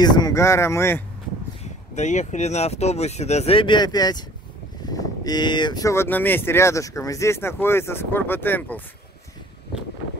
Из Мгара мы доехали на автобусе до Зеби опять. И все в одном месте, рядышком. И здесь находится Скорба Темплс.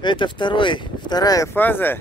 Это второй, вторая фаза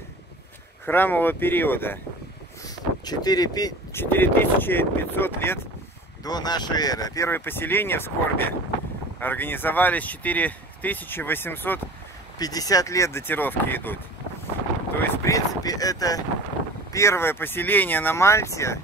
храмового периода. 4, 4500 лет до нашей эры. Первые поселения в Скорбе организовались 4850 лет датировки идут. То есть, в принципе, это первое поселение на Мальте,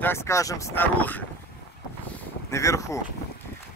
так скажем, снаружи, наверху.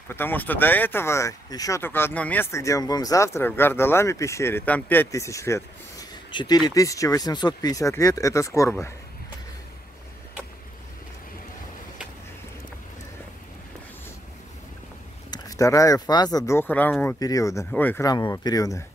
Потому что до этого еще только одно место, где мы будем завтра, в Гардаламе пещере, там 5000 лет. 4850 лет это Скорба. Вторая фаза до храмового периода. Ой, храмового периода.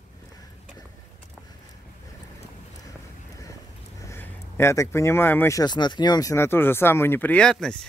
Я так понимаю, мы сейчас наткнемся на ту же самую неприятность,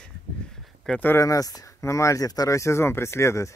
которая нас на Мальте второй сезон преследует.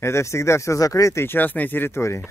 Это всегда все закрыто и частные территории.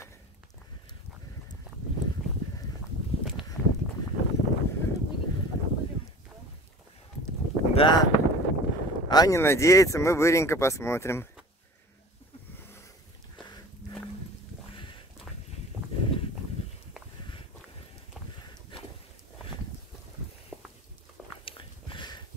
Да. Аня надеется, мы быренько посмотрим.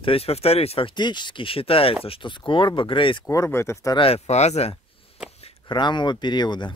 То есть, повторюсь, фактически считается, что скорба, Грейс Корба, это вторая фаза храмового периода.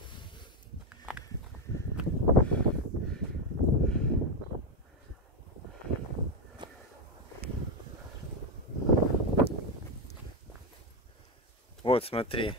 Вот, смотри.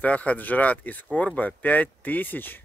Тахаджрат и Скорба 5000,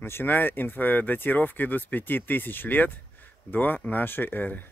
начиная инфо, датировки идут с 5000 лет до нашей эры.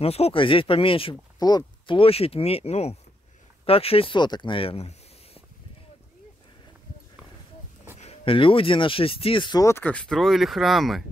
Ну сколько? Здесь поменьше площадь, ну, как 6 соток, наверное. Люди на шести сотках строили храмы,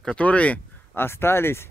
которые остались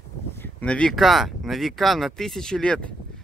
на века, на века, на тысячи лет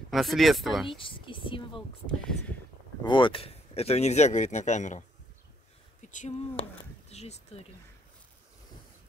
наследства. Это исторический символ, кстати. Вот. Это нельзя говорить на камеру. Почему? Это же история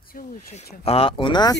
все лучше, чем а у нас,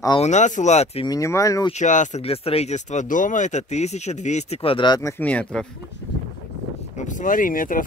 а у нас в Латвии минимальный участок для строительства дома это 1200 квадратных метров. Ну посмотри, метров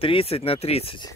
30 на 30.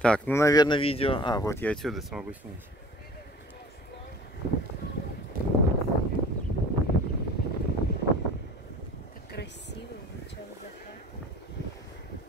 Так, ну, наверное, видео... А, вот я отсюда смогу снять.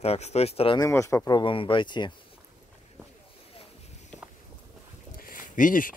Так, с той стороны, может, попробуем обойти. Видишь?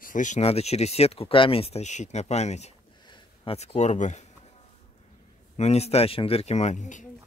Слышь, надо через сетку камень стащить на память от скорбы. Но не стащим, дырки маленькие.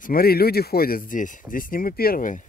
Смотри, люди ходят здесь. Здесь не мы первые.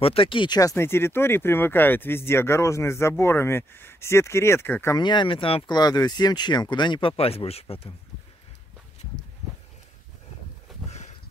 Вот такие частные территории примыкают везде, огороженные заборами. Сетки редко, камнями там обкладывают, всем чем, куда не попасть больше потом.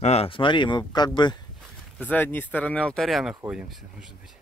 А, смотри, мы как бы с задней стороны алтаря находимся, может быть.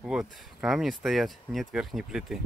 Вот, камни стоят, нет верхней плиты.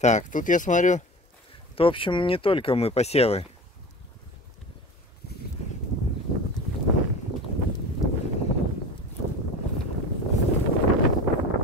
Так, тут я смотрю, то, в общем, не только мы посевы.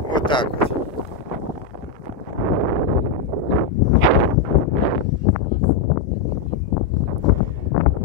Вот так вот.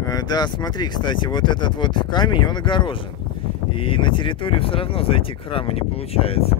Э, да, смотри, кстати, вот этот вот камень, он огорожен. И на территорию все равно зайти к храму не получается.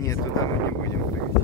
Нет, туда мы не будем прыгать.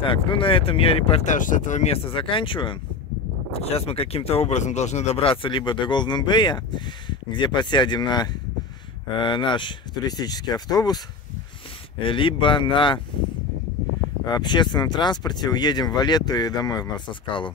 Так, ну на этом я репортаж с этого места заканчиваю. Сейчас мы каким-то образом должны добраться либо до Голден Бэя, где подсядем на э, наш туристический автобус, либо на общественном транспорте уедем в Валету и домой в Марсоскалу.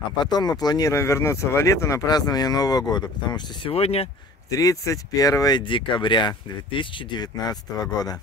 А потом мы планируем вернуться в Валету на празднование Нового года, потому что сегодня 31 декабря 2019 года.